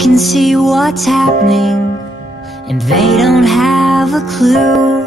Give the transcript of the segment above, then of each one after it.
Can see what's happening, and they don't have a clue.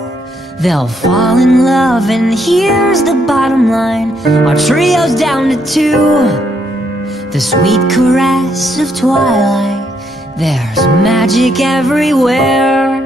They'll fall in love, and here's the bottom line Our trio's down to two. The sweet caress of twilight, there's magic everywhere.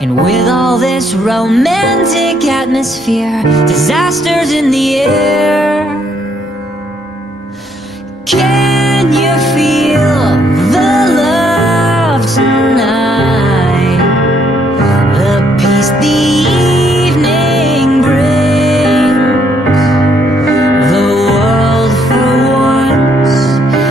And with all this romantic atmosphere, disasters in the air.